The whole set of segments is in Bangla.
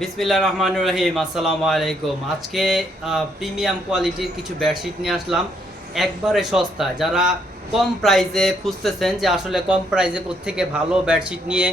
বিসমিল্লা রহমান রহিম, আসসালামু আলাইকুম। আজকে প্রিমিয়াম কোয়ালিটির কিছু বেডশিট নিয়ে আসলাম। একবারে সস্তা। যারা কম প্রাইসে খুঁজতেছেন যে আসলে কম প্রাইসে থেকে ভালো বেডশিট নিয়ে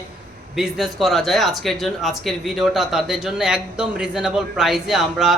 বিজনেস করা যায়, আজকের জন্য আজকের ভিডিওটা তাদের জন্য একদম রিজনেবল প্রাইজে আমরা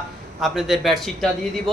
আপনাদের বেডশিটটা দিয়ে দিব।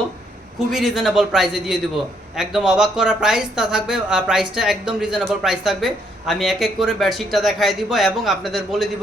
খুবই রিজনেবল প্রাইসে দিয়ে দিব। একদম অবাক করা প্রাইস তা থাকবে প্রাইসটা একদম রিজনেবল প্রাইস থাকবে। আমি এক এক করে বেডশিটটা দেখাই দিব এবং আপনাদের বলে দিব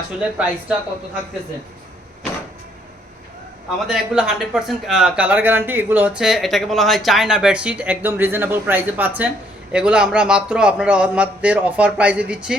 আসলে প্রাইসটা কত থাকতেছে। আমাদের এগুলো হান্ড্রেড পার্সেন্ট কালার গ্যারান্টি এগুলো হচ্ছে, এটাকে বলা হয় চায়না বেডশিট একদম রিজনেবল প্রাইসে পাচ্ছেন। এগুলো আমরা মাত্র আপনারা আমাদের অফার প্রাইসে দিচ্ছি।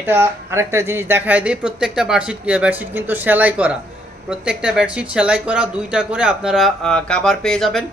এটা আরেকটা জিনিস দেখায় দিই, প্রত্যেকটা বেডশিট বেডশিট কিন্তু সেলাই করা। প্রত্যেকটা বেডশিট সেলাই করা, দুইটা করে আপনারা কাবার পেয়ে যাবেন।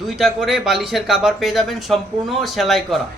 দুইটা করে বালিশের কাবার পেয়ে যাবেন, সম্পূর্ণ সেলাই করা।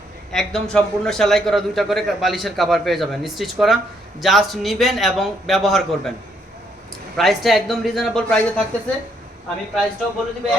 একদম সম্পূর্ণ সেলাই করা দুইটা করে বালিশের কাবার পেয়ে যাবেন। স্টিচ করা জাস্ট নেবেন এবং ব্যবহার করবেন। প্রাইসটা একদম রিজনেবল প্রাইসে থাকতেছে। আমি প্রাইসটাও বলে দিবে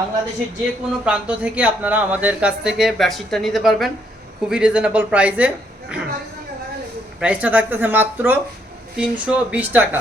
বাংলাদেশের যে কোনো প্রান্ত থেকে আপনারা আমাদের কাছ থেকে বেডশিটটা নিতে পারবেন। খুবই রিজনেবল প্রাইসে প্রাইসটা থাকতেছে মাত্র তিনশো বিশ টাকা।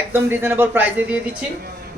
একদম রিজনেবল প্রাইসে দিয়ে দিচ্ছি।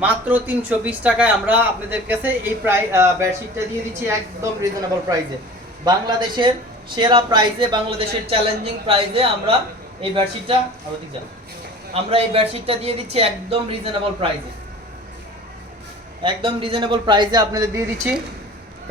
মাত্র তিনশো বিশ টাকায় আমরা আপনাদের কাছে এই প্রাই বেডশিটটা দিয়ে দিচ্ছি একদম রিজনেবল প্রাইসে বাংলাদেশের সেরা প্রাইসে বাংলাদেশের চ্যালেঞ্জিং প্রাইসে আমরা এই বেডশিটটা আমরা এই বেডশিটটা দিয়ে দিচ্ছি একদম রিজনেবল প্রাইসে একদম রিজনেবল প্রাইসে আপনাদের দিয়ে দিচ্ছি।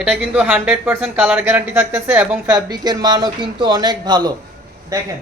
এটা কিন্তু হান্ড্রেড পার্সেন্ট কালার গ্যারান্টি থাকতেছে এবং ফ্যাব্রিকের মানও কিন্তু অনেক ভালো। দেখেন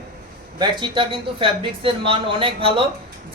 বেডশিটটা কিন্তু ফ্যাব্রিক্সের মান অনেক ভালো।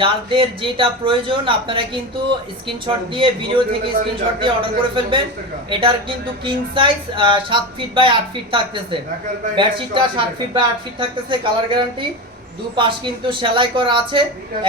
যাদের যেটা প্রয়োজন, আপনারা কিন্তু স্ক্রিনশট দিয়ে ভিডিও থেকে স্ক্রিনশট দিয়ে অর্ডার করে ফেলবেন। এটার কিন্তু কিং সাইজ সাত ফিট বাই আট ফিট থাকতেছে। বেডশিটটা সাত ফিট বাই আট ফিট থাকতেছে কালার গ্যারান্টি দু পাশ কিন্তু সেলাই করা আছে,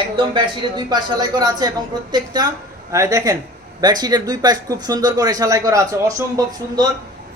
একদম বেডশিটের দুই পাশ সেলাই করা আছে এবং প্রত্যেকটা দেখেন বেডশিটের দুই পাশ খুব সুন্দর করে সেলাই করা আছে, অসম্ভব সুন্দর।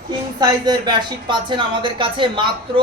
কিং সাইজের বেডশিট পাচ্ছেন আমাদের কাছে মাত্র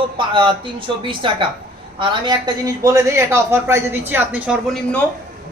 তিনশো বিশ টাকা। আর আমি একটা জিনিস বলে দিই এটা অফার প্রাইসে দিচ্ছি, আপনি সর্বনিম্ন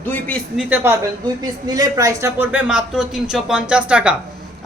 দুই পিস নিতে পারবেন। দুই পিস নিলে প্রাইসটা পড়বে মাত্র তিনশো পঞ্চাশ টাকা।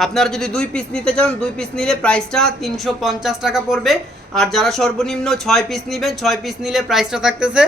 আপনারা যদি দুই পিস নিতে চান, দুই পিস নিলে প্রাইসটা তিনশো পঞ্চাশ টাকা পড়বে। আর যারা সর্বনিম্ন ছয় পিস নেবেন, ছয় পিস নিলে প্রাইসটা থাকতেছে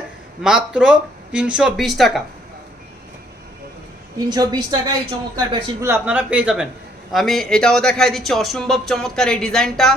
মাত্র তিনশো বিশ টাকা। তিনশো বিশ টাকা এই চমৎকার বেডশিটগুলো আপনারা পেয়ে যাবেন। আমি এটাও দেখাই দিচ্ছি, অসম্ভব চমৎকার এই ডিজাইনটা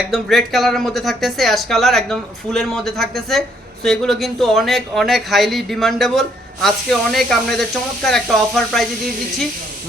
একদম রেড কালারের মধ্যে থাকতেছে অ্যাশ কালার একদম ফুলের মধ্যে থাকতেছে। সো এগুলো কিন্তু অনেক অনেক হাইলি ডিমান্ডেবল আজকে অনেক আপনাদের চমৎকার একটা অফার প্রাইজে দিয়ে দিচ্ছি।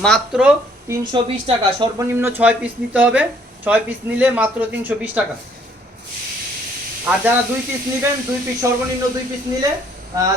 মাত্র তিনশো বিশ টাকা, সর্বনিম্ন ছয় পিস নিতে হবে। ছয় পিস নিলে মাত্র তিনশো বিশ টাকা। আর যারা দুই পিস নেবেন, দুই পিস সর্বনিম্ন দুই পিস নিলে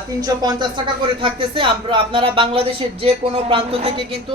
তিনশো পঞ্চাশ টাকা করে থাকতেছে। আমরা, আপনারা বাংলাদেশের যে কোনো প্রান্ত থেকে কিন্তু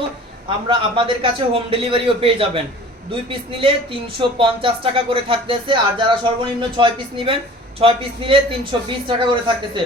আমরা আমাদের কাছে হোম ডেলিভারিও পেয়ে যাবেন। দুই পিস নিলে তিনশো পঞ্চাশ টাকা করে থাকতেছে। আর যারা সর্বনিম্ন ছয় পিস নেবেন, ছয় পিস নিলে তিনশো বিশ টাকা করে থাকতেছে।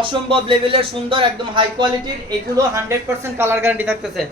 অসম্ভব লেভেলের সুন্দর, একদম হাই কোয়ালিটির এগুলো হান্ড্রেড পার্সেন্ট কালার গ্যারান্টি থাকতেছে।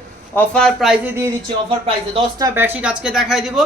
অফার প্রাইজে দিয়ে দিচ্ছি অফার প্রাইজে দশটা বেডশিট আজকে দেখাই দিব।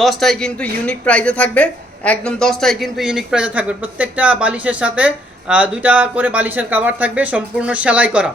দশটাই কিন্তু ইউনিক প্রাইজে থাকবে। একদম দশটাই কিন্তু ইউনিক প্রাইজে থাকবে। প্রত্যেকটা বালিশের সাথে দুইটা করে বালিশের কাভার থাকবে, সম্পূর্ণ সেলাই করা।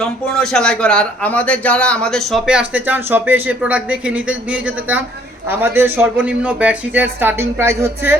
সম্পূর্ণ সেলাই করা। আর আমাদের যারা আমাদের শপে আসতে চান শপে এসে প্রোডাক্ট দেখে নিতে, নিয়ে যেতে চান, আমাদের সর্বনিম্ন বেডশিটের স্টার্টিং প্রাইস হচ্ছে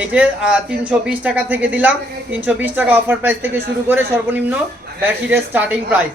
এই যে তিনশো বিশ টাকা থেকে দিলাম। তিনশো বিশ টাকা অফার প্রাইস থেকে শুরু করে সর্বনিম্ন বেডশিটের স্টার্টিং প্রাইস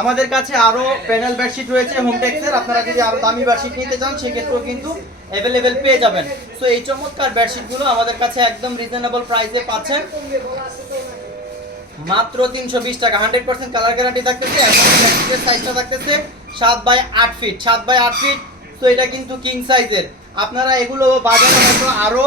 আমাদের কাছে আরও প্যানেল বেডশিট রয়েছে হোমটেক্সের আপনারা যদি আরও দামি বেডশিট নিতে চান, সেক্ষেত্রেও কিন্তু অ্যাভেলেবেল পেয়ে যাবেন। সো এই চমৎকার বেডশিটগুলো আমাদের কাছে একদম রিজনেবল প্রাইসে পাচ্ছেন। মাত্র তিনশো বিশ টাকা। হান্ড্রেড পার্সেন্ট কালার গ্যারান্টি থাকতেছে এবং সাইজটা থাকতেছে সাত বাই আট ফিট সাত বাই আট ফিট তো এটা কিন্তু কিং সাইজের আপনারা এগুলো বাজারে হয়তো আরও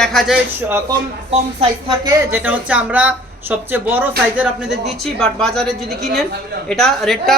দেখা যায় কম কম সাইজ থাকে, যেটা হচ্ছে আমরা সবচেয়ে বড় সাইজের আপনাদের দিচ্ছি বাট বাজারে যদি কিনেন, এটা রেটটা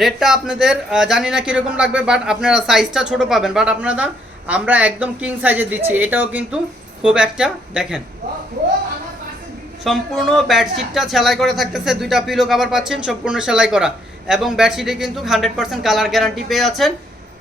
রেটটা আপনাদের জানি না কীরকম লাগবে বাট আপনারা সাইজটা ছোট পাবেন। বাট আপনারা, আমরা একদম কিং সাইজের দিচ্ছি, এটাও কিন্তু খুব একটা দেখেন। সম্পূর্ণ বেডশিটটা সেলাই করে থাকতেছে। দুইটা পিলো কভার পাচ্ছেন, সম্পূর্ণ সেলাই করা। এবং বেডশিটে কিন্তু হান্ড্রেড পার্সেন্ট কালার গ্যারান্টি পেয়ে যাচ্ছেন।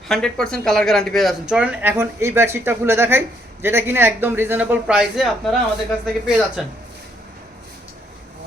হান্ড্রেড পার্সেন্ট কালার গ্যারান্টি পেয়ে যাচ্ছেন। চলেন এখন এই বেডশিটটা খুলে দেখাই, যেটা কিনা একদম রিজনেবল প্রাইসে আপনারা আমাদের কাছ থেকে পেয়ে যাচ্ছেন।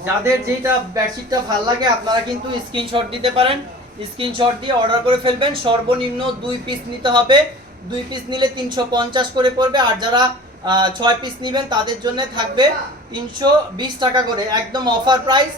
যাদের যেটা বেডশিটটা ভালো লাগে, আপনারা কিন্তু স্ক্রিনশট দিতে পারেন। স্ক্রিনশট দিয়ে অর্ডার করে ফেলবেন। সর্বনিম্ন দুই পিস নিতে হবে। দুই পিস নিলে তিনশো পঞ্চাশ করে পড়বে। আর যারা ছয় পিস নেবেন, তাদের জন্য থাকবে তিনশো বিশ টাকা করে। একদম অফার প্রাইস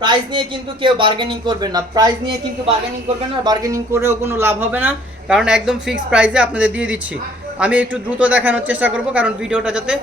প্রাইস নিয়ে কিন্তু কেউ বার্গেনিং করবেন না। প্রাইস নিয়ে কিন্তু বার্গেনিং করবেন না বার্গেনিং করেও কোনো লাভ হবে না, কারণ একদম ফিক্সড প্রাইসে আপনাদের দিয়ে দিচ্ছি। আমি একটু দ্রুত দেখানোর চেষ্টা করব, কারণ ভিডিওটা যাতে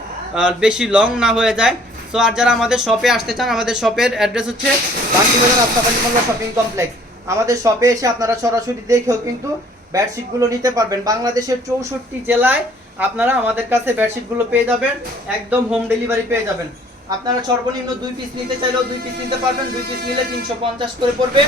বেশি লং না হয়ে যায়। সো আর যারা আমাদের শপে আসতে চান, আমাদের শপের অ্যাড্রেস হচ্ছে বান্তিবাজার আস্তাপালি শপিং কমপ্লেক্স আমাদের শপে এসে আপনারা সরাসরি দেখেও কিন্তু বেডশিটগুলো নিতে পারবেন। বাংলাদেশের চৌষট্টি জেলায় আপনারা আমাদের কাছে বেডশিটগুলো পেয়ে যাবেন, একদম হোম ডেলিভারি পেয়ে যাবেন। আপনারা সর্বনিম্ন দুই পিস নিতে চাইলেও দুই পিস নিতে পারবেন, দুই পিস নিলে তিনশো পঞ্চাশ করে পড়বে।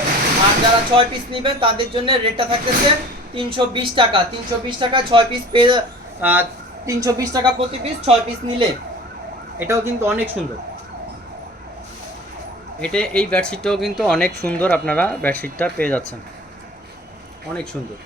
আর যারা ছয় পিস নেবেন, তাদের জন্য রেটটা থাকতেছে তিনশো বিশ টাকা। তিনশো বিশ টাকা ছয় পিস পেয়ে তিনশো বিশ টাকা প্রতি পিস ছয় পিস নিলে। এটাও কিন্তু অনেক সুন্দর। এটা, এই বেডশিটটাও কিন্তু অনেক সুন্দর আপনারা বেডশিটটা পেয়ে যাচ্ছেন। অনেক সুন্দর।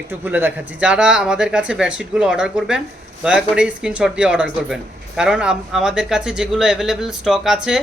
একটু খুলে দেখাচ্ছি। যারা আমাদের কাছে বেডশিটগুলো অর্ডার করবেন, দয়া করে স্ক্রিনশট দিয়ে অর্ডার করবেন। কারণ আমাদের কাছে যেগুলো অ্যাভেলেবেল স্টক আছে,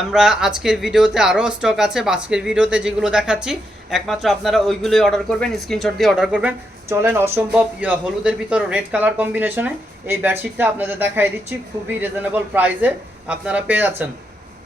আমরা আজকের ভিডিওতে আরও স্টক আছে আজকের ভিডিওতে যেগুলো দেখাচ্ছি, একমাত্র আপনারা ওইগুলোই অর্ডার করবেন স্ক্রিনশট দিয়ে অর্ডার করবেন। চলেন অসম্ভব হলুদের ভিতর রেড কালার কম্বিনেশনে এই বেডশিটটা আপনাদের দেখাই দিচ্ছি, খুবই রিজনেবল প্রাইসে আপনারা পেয়ে যাচ্ছেন।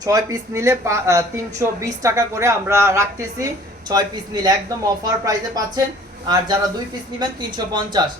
ছয় পিস নিলে তিনশো বিশ টাকা করে আমরা রাখতেছি, ছয় পিস নিলে একদম অফার প্রাইসে পাচ্ছেন। আর যারা দুই পিস নেবেন তিনশো পঞ্চাশ।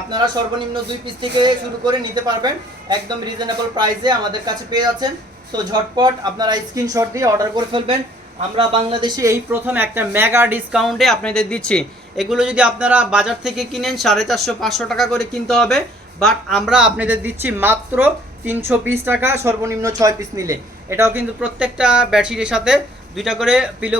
আপনারা সর্বনিম্ন দুই পিস থেকে শুরু করে নিতে পারবেন। একদম রিজনেবল প্রাইসে আমাদের কাছে পেয়ে যাচ্ছেন। তো ঝটপট আপনারা স্ক্রিনশট দিয়ে অর্ডার করে ফেলবেন। আমরা বাংলাদেশে এই প্রথম একটা মেগা ডিসকাউন্টে আপনাদের দিচ্ছি। এগুলো যদি আপনারা বাজার থেকে কিনেন, সাড়ে চারশো, পাঁচশো টাকা করে কিনতে হবে। বাট আমরা আপনাদের দিচ্ছি মাত্র তিনশো পিস টাকা, সর্বনিম্ন ছয় পিস নিলে। এটাও কিন্তু প্রত্যেকটা বেডশিটের সাথে দুইটা করে পিলো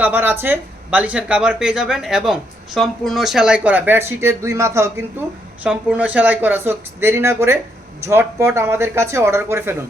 কাভার আছে। বালিশের কাভার পেয়ে যাবেন এবং সম্পূর্ণ সেলাই করা বেডশিটের দুই মাথাও কিন্তু সম্পূর্ণ সেলাই করা। সো দেরি না করে ঝটপট আমাদের কাছে অর্ডার করে ফেলুন।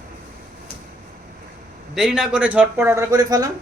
দেরি না করে ঝটপট অর্ডার করে ফেলুন।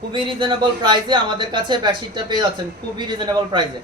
খুবই রিজনেবল প্রাইসে আমাদের কাছে বেডশিটটা পেয়ে যাচ্ছেন, খুবই রিজনেবল প্রাইসে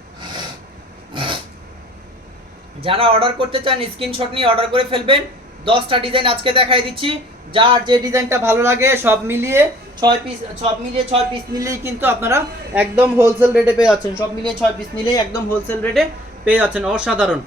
যারা অর্ডার করতে চান স্ক্রিনশট নিয়ে অর্ডার করে ফেলবেন। দশটা ডিজাইন আজকে দেখাই দিচ্ছি। যার যে ডিজাইনটা ভালো লাগে, সব মিলিয়ে ছয় পিস সব মিলিয়ে ছয় পিস নিলেই কিন্তু আপনারা একদম হোলসেল রেটে পেয়ে যাচ্ছেন। সব মিলিয়ে ছয় পিস নিলেই একদম হোলসেল রেটে পেয়ে যাচ্ছেন। অসাধারণ।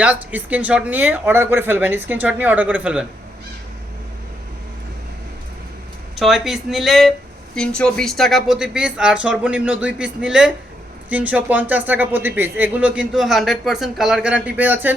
জাস্ট স্ক্রিনশট নিয়ে অর্ডার করে ফেলবেন স্ক্রিনশট নিয়ে অর্ডার করে ফেলবেন। ছয় পিস নিলে তিনশো বিশ টাকা প্রতি পিস আর সর্বনিম্ন দুই পিস নিলে তিনশো পঞ্চাশ টাকা প্রতি পিস এগুলো কিন্তু হান্ড্রেড পার্সেন্ট কালার গ্যারান্টি পেয়ে যাচ্ছেন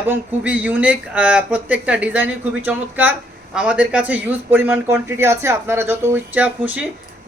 এবং খুবই ইউনিক প্রত্যেকটা ডিজাইনই খুবই চমৎকার। আমাদের কাছে ইউজ পরিমাণ কোয়ান্টিটি আছে, আপনারা যত ইচ্ছা খুশি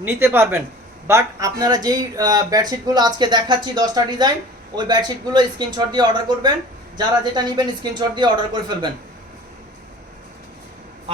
নিতে পারবেন। বাট আপনারা যেই বেডশিটগুলো আজকে দেখাচ্ছি, দশটা ডিজাইন ওই বেডশিটগুলো স্ক্রিনশট দিয়ে অর্ডার করবেন। যারা যেটা নেবেন স্ক্রিনশট দিয়ে অর্ডার করে ফেলবেন।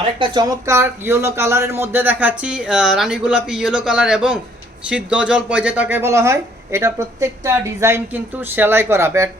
আরেকটা চমৎকার ইয়েলো কালারের মধ্যে দেখাচ্ছি রানী গোলাপি ইয়েলো কালার এবং সিদ্ধ জল পয়জাটাকে বলা হয়। এটা প্রত্যেকটা ডিজাইন কিন্তু সেলাই করা ব্যাট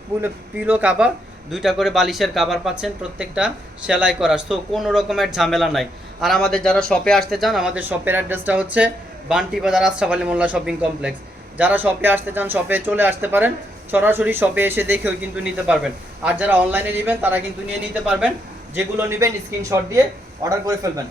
পিলো কাভার দুইটা করে বালিশের কাভার পাচ্ছেন প্রত্যেকটা সেলাই করা তো কোনো রকমের ঝামেলা নাই। আর আমাদের যারা শপে আসতে চান, আমাদের শপের অ্যাড্রেসটা হচ্ছে বান্টি বাজার আশরাফ মোল্লা শপিং কমপ্লেক্স যারা শপে আসতে চান শপে চলে আসতে পারেন। সরাসরি শপে এসে দেখেও কিন্তু নিতে পারবেন। আর যারা অনলাইনে নেবেন, তারা কিন্তু নিয়ে নিতে পারবেন। যেগুলো নেবেন স্ক্রিনশট দিয়ে অর্ডার করে ফেলবেন।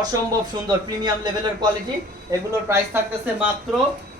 অসম্ভব সুন্দর প্রিমিয়াম লেভেলের কোয়ালিটি এগুলোর প্রাইস থাকতেছে মাত্র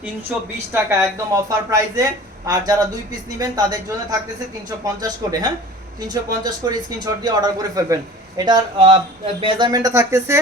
তিনশো বিশ টাকা। একদম অফার প্রাইসে আর যারা দুই পিস নেবেন, তাদের জন্য থাকতেছে তিনশো পঞ্চাশ করে হ্যাঁ? তিনশো পঞ্চাশ করে স্ক্রিনশট দিয়ে অর্ডার করে ফেলবেন। এটার মেজারমেন্টটা থাকতেছে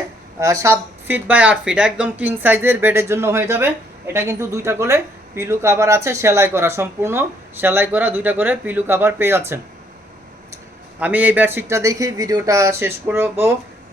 সাত ফিট বাই আট ফিট একদম কিং সাইজের বেডের জন্য হয়ে যাবে। এটা কিন্তু দুইটা করে পিলু কাভার আছে, সেলাই করা, সম্পূর্ণ সেলাই করা দুইটা করে পিলু কাভার পেয়ে যাচ্ছেন। আমি এই বেডশিটটা দেখেই ভিডিওটা শেষ করব,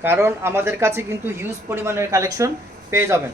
কারণ আমাদের কাছে কিন্তু হিউজ পরিমাণের কালেকশন পেয়ে যাবেন।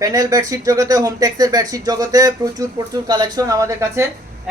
প্যানেল বেডশিট জগতে হোম টেক্সের বেডশিট জগতে প্রচুর প্রচুর কালেকশন আমাদের কাছে।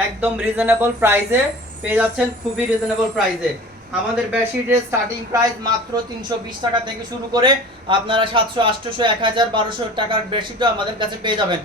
একদম রিজনেবল প্রাইসে পেয়ে যাচ্ছেন, খুবই রিজনেবল প্রাইসে আমাদের বেডশিটের স্টার্টিং প্রাইস মাত্র তিনশো বিশ টাকা থেকে শুরু করে আপনারা সাতশো আটশোশো এক হাজার বারোশো টাকার বেডশিটও আমাদের কাছে পেয়ে যাবেন।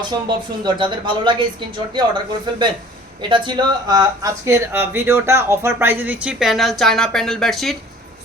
অসম্ভব সুন্দর। যাদের ভালো লাগে স্ক্রিনশট দিয়ে অর্ডার করে ফেলবেন। এটা ছিল আজকের ভিডিওটা অফার প্রাইসে দিচ্ছি panel China panel bedsheet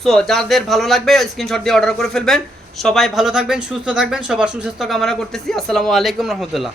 so যাদের ভালো লাগবে স্ক্রিনশট দিয়ে অর্ডার করে ফেলবেন। সবাই ভালো থাকবেন সুস্থ থাকবেন সবার সুস্বাস্থ্য কামনা করতেছি। আসসালামু আলাইকুম রহমতুল্লাহ।